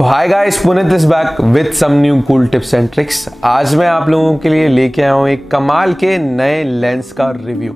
तो hi guys Punit is back with some new cool tips and tricks आज मैं आप लोगों के लिए लेके आया हूँ एक कमाल के नए लेंस का रिव्यू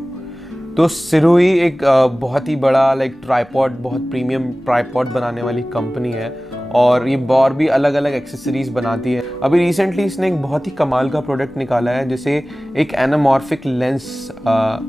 तो सिरोही एक बहुत ही बड़ा लाइक ट्राईपॉड बहुत प्रीमियम ट्राईपॉड बनाने वाली कंपनी है और ये और भी अलग अलग एक्सेसरीज बनाती है। अभी रिसेंटली इसने एक बहुत ही कमाल का प्रोडक्ट निकाला है, जिसे एक एनामॉर्फिक लेंस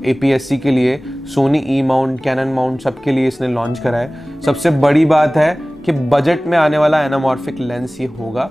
एपीएससी के लिए Sony E mount Canon mount सबके लिए इसने लॉन्च करा है। सबसे बड़ी बात है कि बजट में आने वाला एनामॉर्फिक लेंस ये होगा।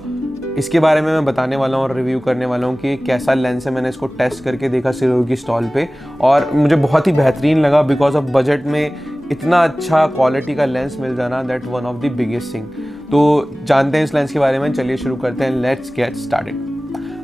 इसके बारे में मैं बताने वाला हूँ और रिव्यू करने वाला हूँ कि कैसा लेंस है। मैंने इसको टेस्ट करके देखा सिरो की स्टॉल पे और मुझे बहुत ही बेहतरीन लगा बिकॉज़ ऑफ़ बजट में इतना अच्छा क्वालिटी का लेंस मिल जाना that one of the biggest thing तो जानते हैं इस लेंस के बारे में। चलिए शुरू करते हैं। लेट्स गेट स्टार्टेड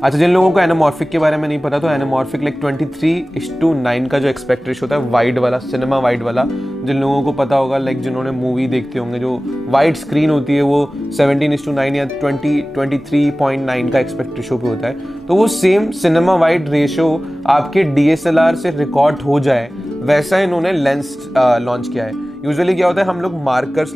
अच्छा जिन लोगों को एनामॉर्फिक के बारे में नहीं पता तो anamorphic like twenty three is to nine का जो एक्सपेक्ट रेश होता है वाइड वाला सिनेमा वाइड वाला, जिन लोगों को पता होगा लाइक जिन्होंने मूवी देखते होंगे, जो वाइड स्क्रीन होती है, वो सेवनटीन इस टू नाइन या twenty twenty three point nine का एक्सपेक्ट रेशो पे होता है। तो वो सेम सिनेमा वाइड रेशो आपके डी एस एल आर से रिकॉर्ड हो जाए, वैसा इन्होंने लेंस लॉन्च किया है। यूजुअली क्या होता है, हम लोग मार्कर्स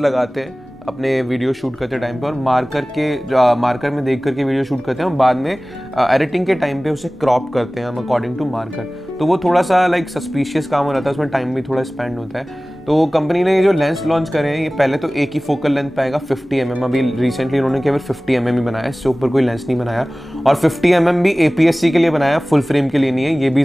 लगाते हैं अपने वीडियो शूट करते टाइम पे और मार्कर के मार्कर में देख करके वीडियो शूट करते हैं और बाद में एडिटिंग के टाइम पे उसे क्रॉप करते हैं हम अकॉर्डिंग टू मार्कर तो वो थोड़ा सा लाइक सस्पिशियस काम हो रहा था उसमें टाइम भी थोड़ा स्पेंड होता है. तो कंपनी ने ये जो लेंस लॉन्च करे हैं ये पहले तो एक ही फोकल लेंथ पाएगा 50 एम mm, अभी रिसेंटली उन्होंने केवल 50 एम mm ही बनाया इससे ऊपर कोई लेंस नहीं बनाया। और 50 एम mm भी ए के लिए बनाया फुल फ्रेम के लिए नहीं है ये भी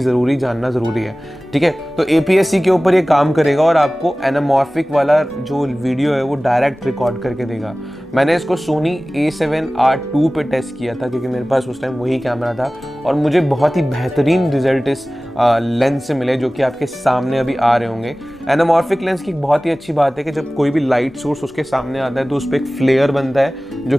ज़रूरी जानना ज़रूरी है ठीक है? तो ए के ऊपर ये काम करेगा और आपको एनामॉर्फिक वाला जो वीडियो है वो डायरेक्ट रिकॉर्ड करके देगा। मैंने इसको Sony A seven R two पे टेस्ट किया था क्योंकि मेरे पास उस टाइम वही कैमरा था और मुझे बहुत ही बेहतरीन रिज़ल्ट इस लेंस से मिले जो कि आपके सामने अभी आ रहे होंगे। एनामॉर्फिक लेंस की बहुत ही अच्छी बात है कि जब कोई भी लाइट सोर्स उसके सामने आता है तो उस पर एक फ्लेयर बनता है, जो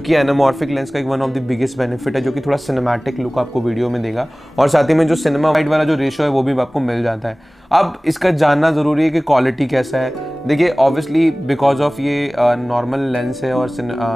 कि एनामॉर्फिक लेंस का एक one of the biggest benefit है, जो कि थोड़ा सिनेमैटिक लुक आपको वीडियो में देगा। और साथ ही में जो सिनेमा वाइट वाला जो रेशो है, वो भी आपको मिल जाता है। अब इसका जानना ज़रूरी है कि क्वालिटी कैसा है। देखिए ऑब्वियसली बिकॉज़ ऑफ़ ये नॉर्मल लेंस है और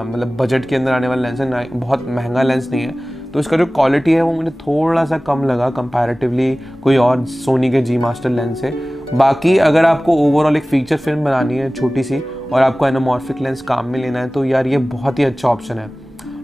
मतलब बजट के अंदर आने वाला लेंस है बहुत महँगा लेंस नहीं है। तो इसका जो क्वालिटी है, वो मुझे थोड़ा सा कम लगा कंपैरेटिवली कोई और सोनी के जी मास्टर लेंस से। बाकी अगर आपको ओवरऑल एक फीचर फ़िल्म बनानी है छोटी सी और आपको एनोमॉर्फिक लेंस काम में लेना है तो यार ये बहुत ही अच्छा ऑप्शन है।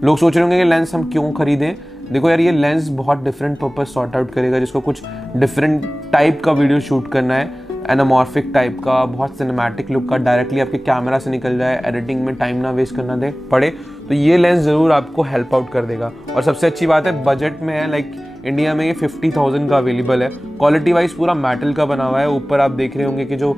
लोग सोच रहे होंगे कि लेंस हम क्यों खरीदें? देखो यार, ये लेंस बहुत डिफरेंट पर्पज सॉर्ट आउट करेगा, जिसको कुछ डिफरेंट टाइप का वीडियो शूट करना है। एनामॉर्फिक टाइप का, बहुत सिनेमैटिक लुक का डायरेक्टली आपके कैमरा से निकल जाए एडिटिंग में टाइम ना वेस्ट करना दे पड़े तो ये लेंस ज़रूर आपको हेल्प आउट कर देगा। और सबसे अच्छी बात है बजट में है लाइक इंडिया में ये फिफ्टी थाउज़ेंड का अवेलेबल है। क्वालिटी वाइज पूरा मेटल का बना हुआ है, ऊपर आप देख रहे होंगे कि जो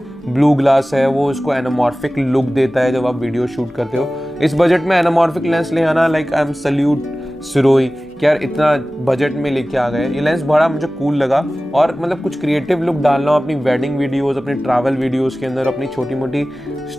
ब्लू ग्लास है, वो उसको एनामॉर्फिक लुक देता है जब आप वीडियो शूट करते हो। इस बजट में एनामॉर्फिक लेंस ले आना like I am salute Sirui कि यार इतना बजट में लेके आ गए। ये लेंस बड़ा मुझे कूल लगा और मतलब कुछ क्रिएटिव लुक डालना हो, अपनी वेडिंग वीडियोस अपने ट्रैवल वीडियोस के अंदर, अपनी छोटी मोटी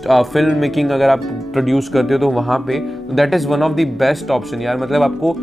फ़िल्म मेकिंग अगर आप प्रोड्यूस करते हो तो वहाँ पे that is one of the best option यार। मतलब आपको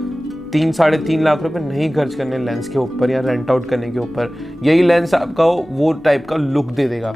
तीन, साढ़े तीन लाख रुपए नहीं खर्च करने लेंस के ऊपर या रेंट आउट करने के ऊपर। यही लेंस आपका वो टाइप का लुक दे देगा।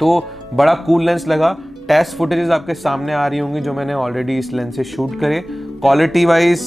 तो बड़ा कूल लेंस लगा। टेस्ट फुटेजेस आपके सामने आ रही होंगी जो मैंने ऑलरेडी इस लेंस से शूट करे। क्वालिटी वाइज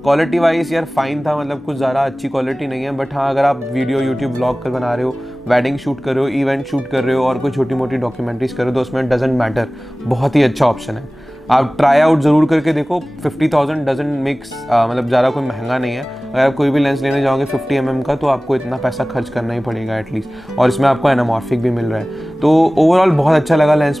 क्वालिटी वाइज यार फाइन था मतलब कुछ ज़्यादा अच्छी क्वालिटी नहीं है बट हाँ अगर आप वीडियो यूट्यूब ब्लॉग कर बना रहे हो वेडिंग शूट कर रहे हो इवेंट शूट कर रहे हो, और कोई छोटी मोटी डॉक्यूमेंट्रीज कर रहे हो तो उसमें डजेंट मैटर बहुत ही अच्छा ऑप्शन है। आप ट्राई आउट ज़रूर करके देखो फिफ्टी थाउज़ेंड डजेंट मेक्स मतलब ज़्यादा कोई महँगा नहीं है। अगर आप कोई भी लेंस लेने जाओगे फिफ्टी एम mm का तो आपको इतना पैसा खर्च करना ही पड़ेगा एटलीस्ट और इसमें आपको एनामॉर्फिक भी मिल रहा है। तो ओवरऑल बहुत अच्छा लगा लेंस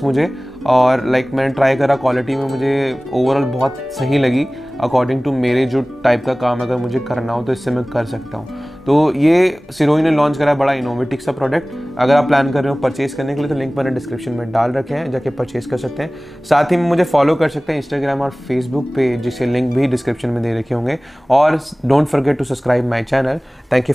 मुझे और लाइक like, मैंने ट्राई करा क्वालिटी में मुझे ओवरऑल बहुत सही लगी। अकॉर्डिंग टू मेरे जो टाइप का काम अगर मुझे करना हो तो इससे मैं कर सकता हूँ। तो ये सिरोही ने लॉन्च करा है बड़ा इनोवेटिव सा प्रोडक्ट अगर आप प्लान कर रहे हो परचेज करने के लिए तो लिंक मैंने डिस्क्रिप्शन में डाल रखे हैं जाके परचेज कर सकते हैं। साथ ही मुझे फॉलो कर सकते हैं इंस्टाग्राम और फेसबुक पे जिसे लिंक भी डिस्क्रिप्शन में दे रखे होंगे। और don't forget to subscribe my channel. Thank you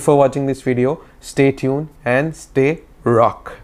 for watching this video. Stay tuned and stay rock.